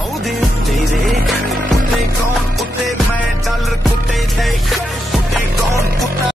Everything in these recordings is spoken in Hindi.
ਉਹਦੇ ਉੱਤੇ ਦੇਖ ਉੱਤੇ ਕੌਣ ਉੱਤੇ ਮੈਂ ਡਾਲਰ ਕੁੱਤੇ ਦੇਖ ਉੱਤੇ ਕੌਣ ਕੁੱਤਾ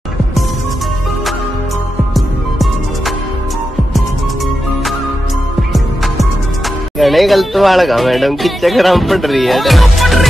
घने गलत वाला का मैडम की चक्कर हम पड़ रही है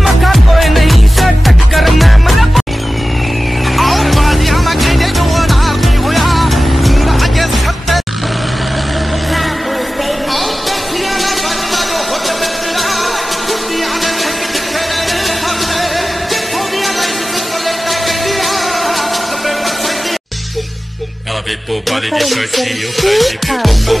Ela veio pro baile de shortinho, flash, bum bum.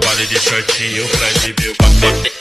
Baile de shortinho, flash.